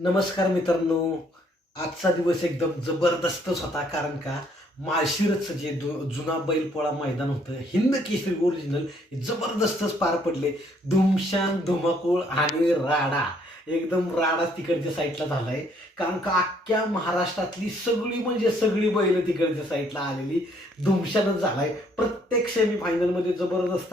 नमस्कार मित्रांनो. आजचा दिवस एकदम जबरदस्तच होता कारण का? माळशिरचं जे जुना बैलपोळा मैदान होतं हिंद केसरी ओरिजिनल हे जबरदस्तच पार पडले. धुमशान धुमाकूळ आणि राडा. एकदम राडा तिकडच्या साईडला झालाय. कारण का अख्ख्या महाराष्ट्रातली सगळी म्हणजे सगळी बैल तिकडच्या साईडला आलेली धुमशानच झालाय. प्रत्येक सेमी फायनलमध्ये जबरदस्त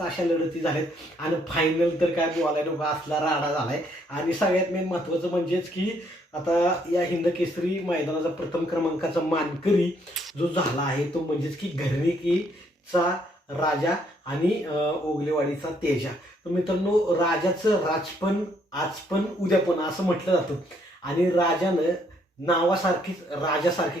अशा लढती झाल्यात. आणि फायनल तर काय बोलायला नको असला राडा झालाय. आणि सगळ्यात मेन महत्वाचं म्हणजेच की आता या हिंद केसरी मैदानाचा प्रथम क्रमांकाचा मानकरी जो झाला आहे तो म्हणजेच की घरणिकीचा राजा आणि ओगलेवाडीचा तेजा. तर मित्रांनो राजाचं राजपण आज पण उद्या पण असं म्हटलं जातं. आणि राजानं नावासारखीच राजासारखी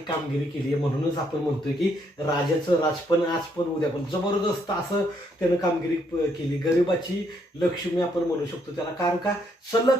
कामगिरी केली आहे. म्हणूनच आपण म्हणतोय की राजाचं राजपण आज पण उद्या पण जबरदस्त असं त्यानं कामगिरी प- केली. गरिबाची लक्ष्मी आपण म्हणू शकतो त्याला. कारण का? सलग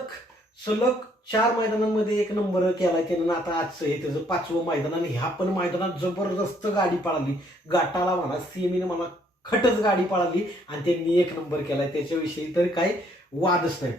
सलग चार मैदानांमध्ये एक नंबर केला त्यानं. आता आजचं हे त्याचं पाचवं मैदान. आणि ह्या पण मैदानात जबरदस्त गाडी पळाली. गाटाला म्हणा सेमीनं म्हणा खटच गाडी पळाली आणि त्यांनी एक नंबर केला त्याच्याविषयी तर काही वादच नाही.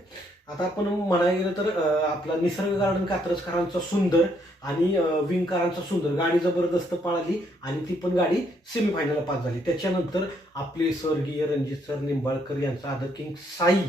आता आपण म्हणायला गेलं तर आपला निसर्ग गार्डन कात्रजकरांचा सुंदर आणि अं, विंगकरांचा सुंदर गाडी जबरदस्त पळाली आणि ती पण गाडी सेमीफायनलला पास झाली. त्याच्यानंतर आपले स्वर्गीय रणजित सर निंबाळकर यांचा आदर किंग साई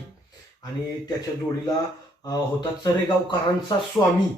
आणि त्याच्या जोडीला होता चरेगावकरांचा स्वामी.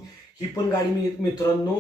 ही पण गाडी मी मित्रांनो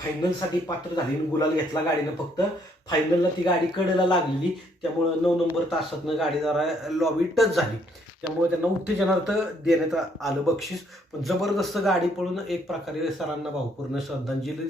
फायनलसाठी पात्र झाली. आणि गुलाल घेतला गाडीनं फक्त. फायनलला ती गाडी कडेला लागलेली. त्यामुळं नऊ नंबर तासातनं गाडी जरा लॉबी टच झाली. त्यामुळे त्यांना उत्तेजनार्थ देण्यात आलं बक्षीस. पण जबरदस्त गाडी पळून एक प्रकारे सरांना भावपूर्ण श्रद्धांजली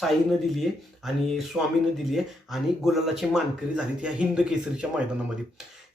साईनं दिली आहे आणि स्वामीनं दिली आहे. आणि गुलालाची मानकरी झाली त्या हिंद केसरीच्या मैदानामध्ये.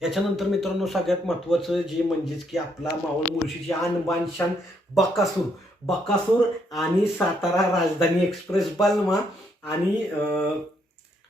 याच्यानंतर मित्रांनो सगळ्यात महत्त्वाचं जे म्हणजेच की आपला मावळ मुळशीची आन शान बकासूर. बकासूर आणि सातारा राजधानी एक्सप्रेस बलमा आणि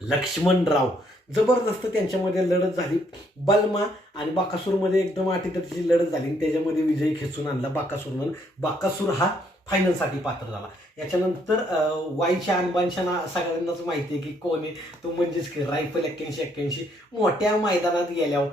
लक्ष्मणराव. जबरदस्त त्यांच्यामध्ये लढत झाली. बलमा आणि बाकासूरमध्ये एकदम अटीतटीची लढत झाली आणि त्याच्यामध्ये विजय खेचून आणला बाकासूरनं. बाकासूर हा फायनलसाठी पात्र झाला. याच्यानंतर अं, वाईच्या अनबांच्या सगळ्यांनाच माहिती आहे की कोण आहे? तो म्हणजेच की रायफल एक्क्याऐंशी एक्क्याऐंशी मोठ्या मैदानात गेल्यावर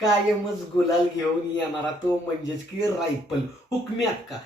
कायमच गुलाल घेऊन येणारा तो म्हणजेच की रायफल. हुकमी अक्का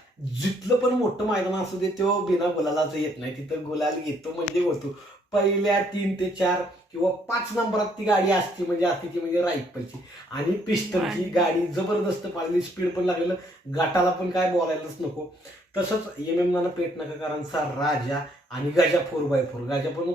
जिथलं पण मोठं मैदान असू दे तो बिना गुलालाचं येत नाही. तिथं गुलाल येतो म्हणजे होतो. पहिल्या तीन ते चार किंवा पाच नंबरात ती गाडी असती म्हणजे असती ती म्हणजे रायफलची. आणि पिस्टलची गाडी जबरदस्त पाळली. स्पीड पण लागलेलं. गाठाला पण काय बोलायलाच नको. तसंच एम एम नाना पेटनाकारांचा राजा आणि Gaja four by four Gaja पण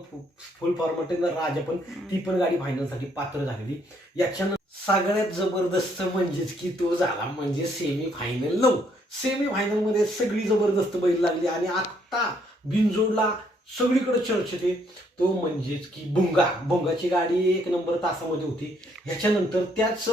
फुल फॉर्मॅट राजा पण ती पण गाडी फायनलसाठी पात्र झालेली. याच्यानं सगळ्यात जबरदस्त म्हणजेच की तो झाला म्हणजे सेमी फायनल नऊ. सेमी फायनलमध्ये सगळी जबरदस्त बैल लागली आणि आत्ता बिनजोडला सगळीकडे चर्चेत आहे तो म्हणजेच की भुंगा भुंगाची गाडी एक नंबर तासामध्ये होती. ह्याच्यानंतर त्याच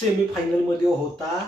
सेमीफायनलमध्ये होता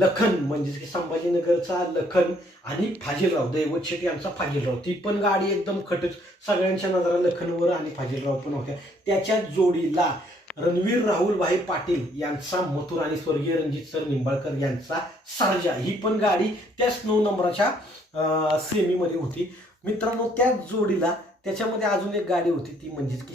लखन. म्हणजेच की संभाजीनगरचा लखन आणि फाजीलराव. दैवत शेट यांचा फाजीलराव. ती पण गाडी एकदम खटच. सगळ्यांच्या नजरा लखनवर आणि फाजीलराव पण होत्या. त्याच्या जोडीला रणवीर राहुलभाई पाटील यांचा मथुर आणि स्वर्गीय रणजित सर निंबाळकर यांचा सारजा. ही पण गाडी त्याच नऊ नंबराच्या सेमीमध्ये होती. मित्रांनो त्याच जोडीला त्याच्यामध्ये अजून एक गाडी होती ती म्हणजेच की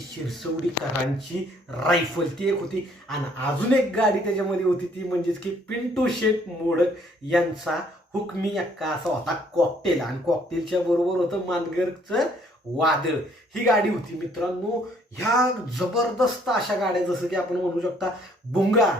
शिरसवडीकरांची रायफल. ती एक होती. आणि अजून एक गाडी त्याच्यामध्ये होती ती म्हणजेच की पिंटू शेठ मोडक यांचा हुकमी अक्का असा होता कॉकटेल आणि कॉकटेलच्या बरोबर होतं मानगरचं वादळ. ही गाडी होती मित्रांनो ह्या जबरदस्त अशा गाड्या जसं की आपण म्हणू शकता बुंगा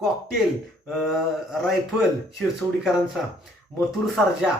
कॉकटेल रायफल शिरसवडीकरांचा मथुर सरजा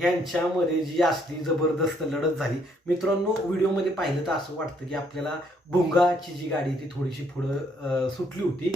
ह्यांच्यामध्ये जी असली जबरदस्त लढत झाली. मित्रांनो व्हिडिओमध्ये पाहिलं तर असं वाटतं की आपल्याला भुंगाची जी गाडी ती थोडीशी पुढं सुटली होती.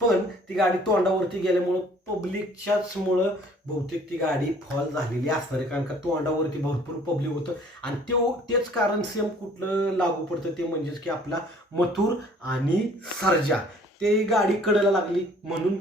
पण ती गाडी तोंडावरती गेल्यामुळं पब्लिकच्याच मुळं बहुतेक ती गाडी फॉल झालेली असणार आहे. कारण का तोंडावरती भरपूर पब्लिक होतं. आणि तो तेच कारण सेम कुठलं लागू पडतं ते म्हणजेच की आपला मथुर आणि सर्जा. ते गाडी कडेला लागली म्हणून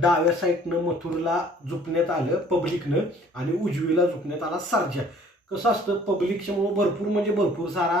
डाव्या साईडनं मथुरला झुकण्यात आलं पब्लिकनं आणि उजवीला झुकण्यात आला सर्जा. कसं असतं पब्लिकच्यामुळं भरपूर म्हणजे भरपूर सारा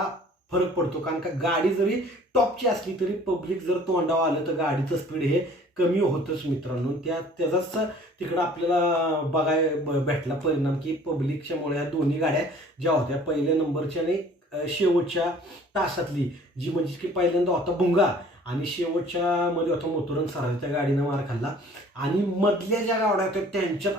फरक पडतो. कारण का गाडी जरी टॉपची असली तरी पब्लिक जर तोंडावर आलं तर गाडीचं स्पीड हे कमी होतंच मित्रांनो. त्या त्याचाच तिकडं आपल्याला बघाय ब- भेटला परिणाम की पब्लिकच्यामुळे या दोन्ही गाड्या ज्या होत्या पहिल्या नंबरच्या आणि शेवटच्या तासातली जी म्हणजे की पहिल्यांदा होता भुंगा आणि शेवटच्या मध्ये होता मोतोरन सराच्या गाडीनं मार खाल्ला. आणि मधल्या ज्या गावड्या होत्या त्यांच्यात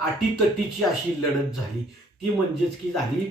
अटीतटीची अशी लढत झाली. ती म्हणजेच की झाली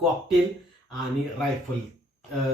कॉकटेल आणि रायफल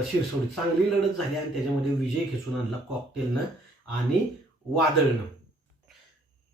शिरसोडी चांगली लढत झाली आणि त्याच्यामध्ये विजय खेचून आणला कॉकटेलनं आणि वादळनं.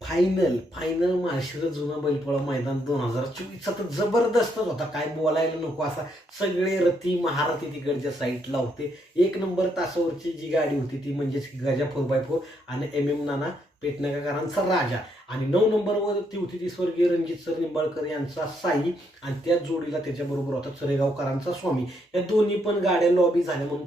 फायनल फायनल माळशिरस जुना बैलपोळा मैदान दोन हजार चोवीसचा तर जबरदस्तच होता. काय बोलायला नको असा. सगळे रथी महारथी तिकडच्या साईडला होते. एक नंबर तासावरची जी गाडी होती ती म्हणजेच की गजा फोर बाय फोर आणि एम एम नाना पेटनगारांचा राजा. आणि नऊ नंबरवर ती होती ती स्वर्गीय रणजित सर निंबाळकर यांचा साई आणि त्या जोडीला त्याच्याबरोबर होता चरेगावकरांचा स्वामी. या दोन्ही पण गाड्या लॉबी झाल्या म्हणून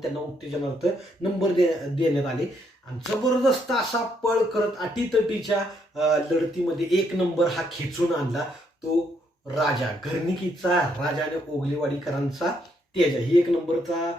त्यांना उत्तेजनार्थ नंबर दे देण्यात आले. आणि जबरदस्त असा पळ करत अटीतटीच्या लढतीमध्ये एक नंबर हा खेचून आणला. तो राजा घरनिकीचा राजा आणि ओगलेवाडीकरांचा तेजा. ही एक नंबरचा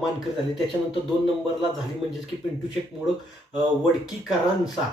मानकर झाली. त्याच्यानंतर दोन नंबरला झाली म्हणजेच की पिंटू शेख मोडक. वडकीकरांचा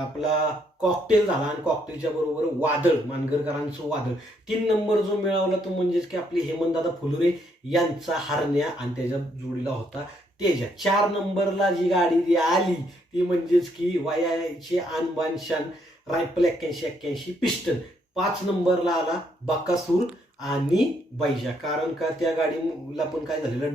आपला कॉकटेल झाला आणि कॉकटेलच्या बरोबर वादळ मानगरकरांचं वादळ. तीन नंबर जो मिळवला तो म्हणजेच की आपले हेमंतदादा फुलुरे यांचा हरण्या आणि त्याच्या जोडीला होता. तेजा चार नंबरला जी गाडी जी आली ती म्हणजेच की वायाचे आणबान शान रायफल एक्क्याऐंशी एक्क्याऐंशी पिस्टन. पाच नंबरला आला बाकासूर. आणि बैजा. कारण का त्या गाडीला पण काय झालेलं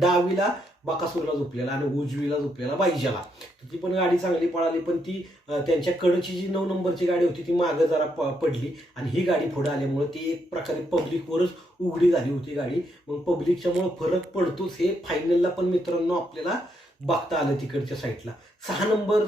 डावीला बाकासूरला झोपलेला आणि उजवीला झोपलेला बैजाला. तर ती पण गाडी चांगली पळाली पण ती त्यांच्याकडची त्यांच्या कडची जी नऊ नंबरची गाडी होती ती मागं जरा प- पडली. आणि ही गाडी पुढे आल्यामुळे ती एक प्रकारे पब्लिकवरच उघडी झाली होती गाडी. मग पब्लिकच्यामुळे फरक पडतोच हे फायनलला पण मित्रांनो आपल्याला बघता आलं तिकडच्या साईडला सहा नंबर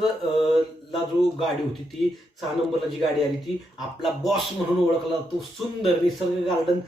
ला जो गाडी होती ती सहा नंबरला जी गाडी आली ती आपला बॉस म्हणून ओळखला तो सुंदर निसर्ग गार्डन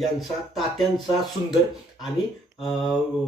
यांचा तात्यांचा सुंदर आणि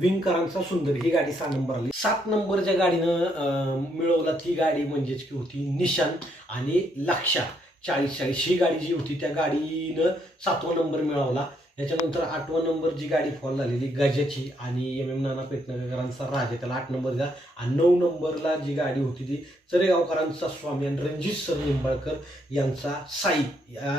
विंकरांचा सुंदर ही गाडी सहा नंबर आली. सात नंबरच्या गाडीनं मिळवला ती गाडी म्हणजेच की होती निशान आणि लक्षा चाळीस चाळीस ही गाडी जी होती त्या गाडीनं सातवा नंबर मिळवला. याच्यानंतर आठवा नंबर जी गाडी फॉल झालेली गजाची आणि एम एम नाना पेटनगरांचा राज त्याला आठ नंबर दिला आणि नऊ नंबरला जी गाडी होती ती चरेगावकरांचा स्वामी आणि रणजित सर निंबाळकर यांचा साई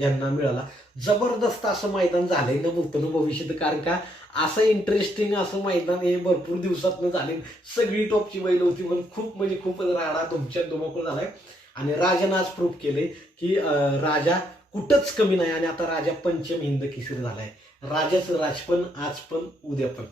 यांना मिळाला. जबरदस्त असं मैदान झालंय ना नूतन भविष्यात कारण का? असं इंटरेस्टिंग असं मैदान हे भरपूर दिवसातनं झाले सगळी टॉपची बैल होती म्हणून खूप म्हणजे खूपच राडा तुमच्या धुमाकूळ झालाय. आणि राजानं आज प्रूफ केले की राजा कुठंच कमी नाही आणि आता राजा पंचम हिंद किसरी झालाय. राजाचं राजपण आज पण उद्या पण.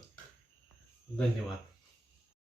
धन्यवाद.